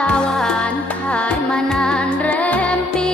ตาหวานขายมานานแรมปี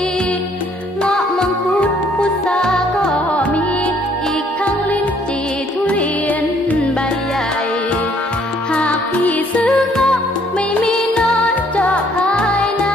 เงาะมังคุดพุทราก็มีอีกทั้งลิ้นจีทุเรียนใบใหญ่ หากพี่ซื้อเงาะไม่มีนอนเจาะภายใน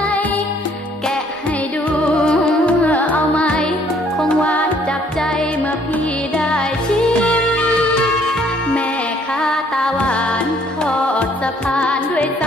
แกะให้ดูเอาไหม คงหวานจับใจเมื่อพี่ได้ชิม แม่ค้าตาหวานทอดสะพานด้วยตา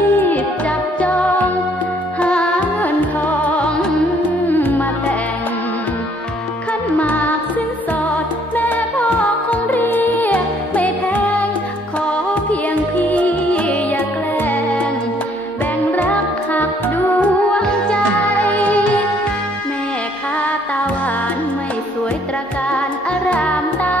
สวยตระการอารามตา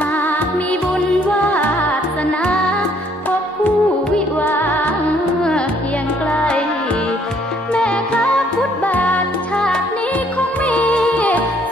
หากมีบุญวาสนาพบคู่วิวาห์เคียงไกล แม่ค้าพุทธบาทชาตินี้คงมี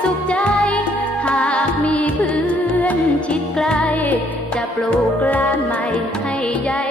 สุขใจ หากมีเพื่อนชิดไกล จะปลูกล้านใหม่ให้ใหญ่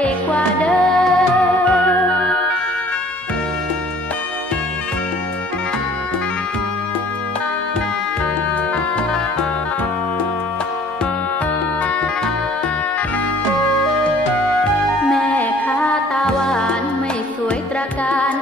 การ